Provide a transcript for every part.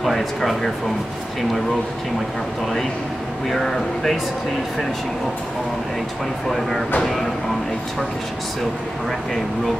Hi, it's Carl here from Clean My Rug, cleanmycarpet.ie. We are basically finishing up on a 25 hour clean on a Turkish silk Hereke rug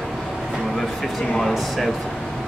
from about 50 miles south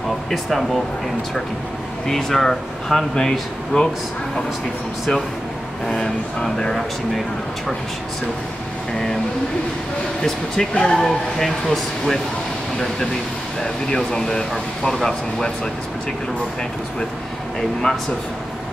of Istanbul in Turkey. These are handmade rugs, obviously from silk, um, and they're actually made with Turkish silk. Um, this particular rug came to us with and there, will be uh, videos on the, or photographs on the website. This particular rug to us with a massive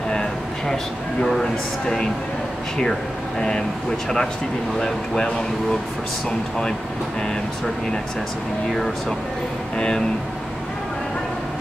uh, pet urine stain here, um, which had actually been allowed to dwell on the rug for some time, um, certainly in excess of a year or so. Um,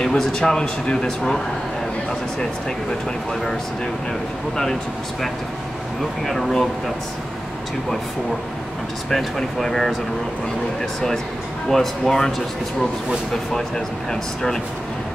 it was a challenge to do this rug. Um, as I said, it's taken about 25 hours to do. Now, if you put that into perspective, I'm looking at a rug that's 2 by 4 and to spend 25 hours on a rug, on a rug this size was warranted. This rug was worth about five thousand pounds sterling.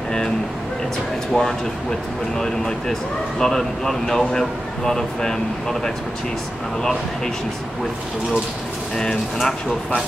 Um, it's, it's warranted with, with an item like this. A lot of lot of know-how, a lot of um, lot of expertise, and a lot of patience with the rug. Um, in actual fact,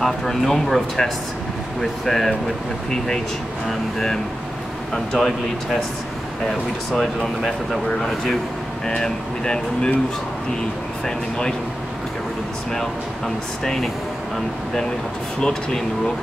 after a number of tests with uh, with, with pH and um, and dye bleed tests, uh, we decided on the method that we were going to do. Um, we then removed the offending item, to get rid of the smell and the staining and then we had to flood clean the rug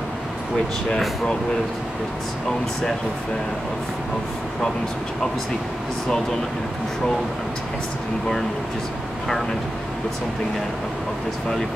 which uh, brought with it its own set of, uh, of, of, problems which obviously this is all done in a controlled and tested environment which is paramount with something uh, of, of, this value.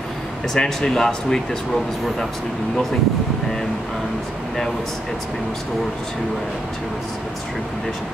Essentially last week this rug was worth absolutely nothing um, and now it's it's been restored to uh, to its, its true condition.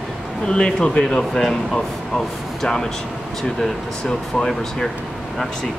A little bit of, um, of, of damage to the, the silk fibres here. Actually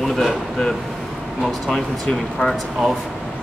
one of the, the most time consuming parts of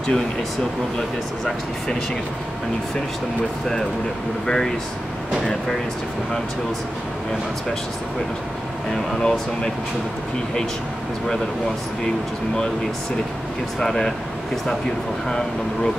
doing a silk rug like this is actually finishing it. And you finish them with uh, with, a, with a various uh, various different hand tools um, and specialist equipment um, and also making sure that the pH is where that it wants to be which is mildly acidic. Gives that uh, gives that beautiful hand on the rug.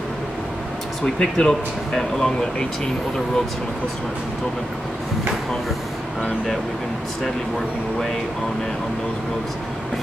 So we picked it up um, along with 18 other rugs from a customer from Dublin from Drumcondra and uh, we've been steadily working away on uh, on those rugs.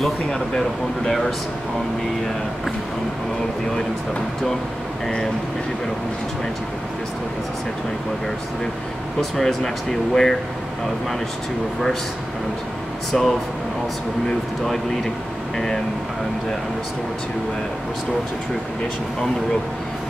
Looking at about 100 hours on the uh, on, on, all of the items that we've done, and um, maybe about 120 because this took, as I said, 25 hours to do. The customer isn't actually aware that I've managed to reverse and solve and also remove the dye bleeding um, and, uh, and restore to uh, restore to true condition on the rug.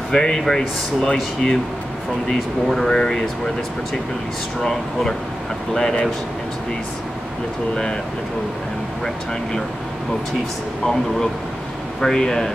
Very very slight hue from these border areas where this particularly strong colour had bled out into these little uh, little um, rectangular motifs on the rug. Very uh,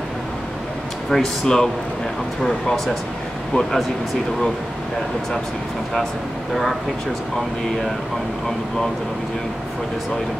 very slow uh, and thorough process, but as you can see the rug uh, looks absolutely fantastic. There are pictures on the uh, on, on the blog that I'll be doing for this item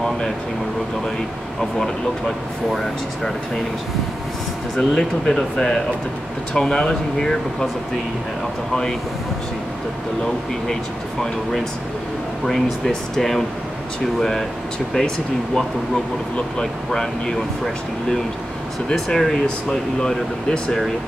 on uh, cleanmyrug.ie of what it looked like before I actually started cleaning it. There's a little bit of, uh, of the, the, tonality here because of the uh, of the high, actually the, the, low pH of the final rinse brings this down to uh, to basically what the rug would have looked like brand new and freshly loomed. So this area is slightly lighter than this area.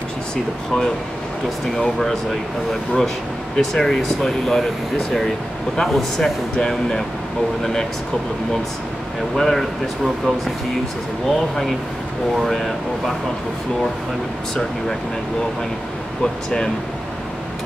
Actually see the pile dusting over as I as I brush. This area is slightly lighter than this area, but that will settle down now over the next couple of months. Uh, whether this rug goes into use as a wall hanging or uh, or back onto a floor. I would certainly recommend wall hanging, but um,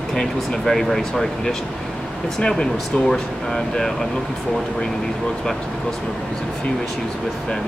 came was in a very very sorry condition. It's now been restored, and uh, I'm looking forward to bringing these rugs back to the customer because of a few issues with um,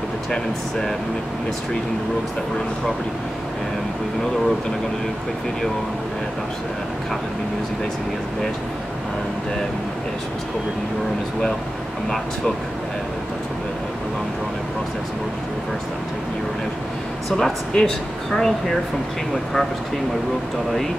with the tenants uh, mistreating the rugs that were in the property. Um, we have another rug that I'm going to do a quick video on uh, that uh, a cat had been using basically as a bed, and um, it was covered in urine as well, and that took that took a, a long drawn out process in order to reverse that and take the urine out. So that's it. Carl here from Clean My Carpet, cleanmyrug.ie.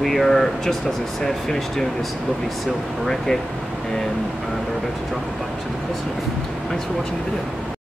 We are, just as I said, finished doing this lovely silk Hereke um, and are about to drop it back to the customer. Thanks for watching the video.